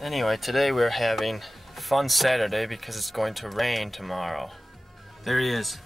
Anyway, today we're having fun Saturday because it's going to rain tomorrow. There he is.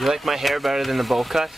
You like my hair better than the bowl cut?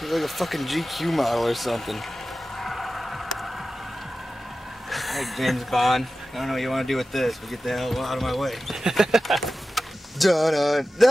He's like a fucking GQ model or something. Alright, James Bond. I don't know what you want to do with this, but get the hell out of my way. dun, dun, dun,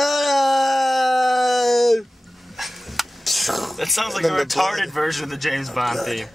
That sounds like a retarded blood. version of the James Bond theme.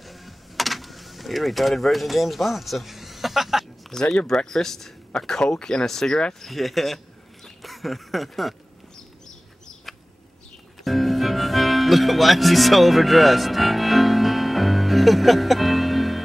You're a retarded version of James Bond, so. Is that your breakfast? A Coke and a cigarette? Yeah. Look, why is he so overdressed?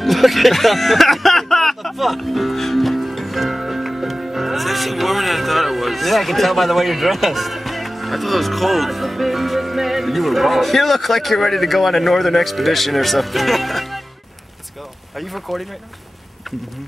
Look at him. What the fuck? It's actually warmer than I thought it was. Yeah, I can tell by the way you're dressed. I thought it was cold. You were wrong. You look like you're ready to go on a northern expedition or something. Let's go. Are you recording right now? Mm-hmm.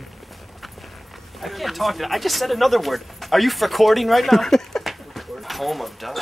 I can't talk. to I just said another word. Are you recording right now? Home of Doug.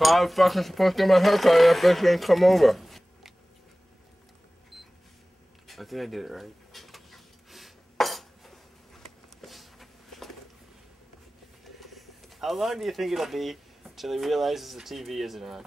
all. I was fucking supposed to get my haircut and that bitch didn't come over. I think I did it right. How long do you think it'll be till he realizes the TV isn't on?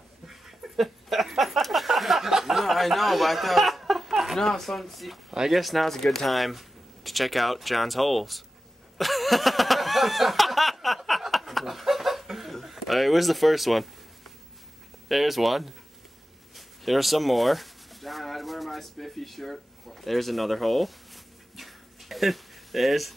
No, I know, but I thought. You know some see. I guess now's a good time to check out John's holes. Alright, where's the first one? There's one. There's some more. John, I'd wear my spiffy shirt. There's another hole. There's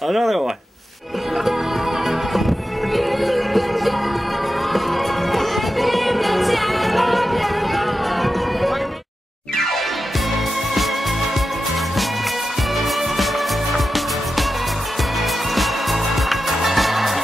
another one. You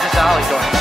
just ollie going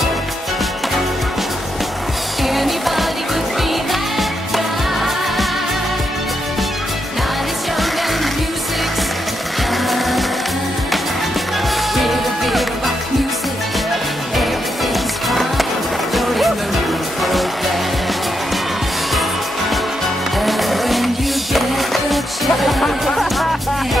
And when you get the chance.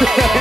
Yeah.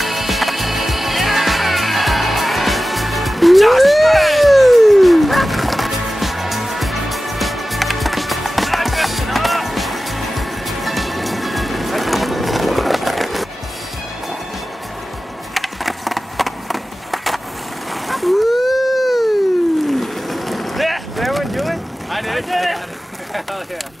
Hell yeah.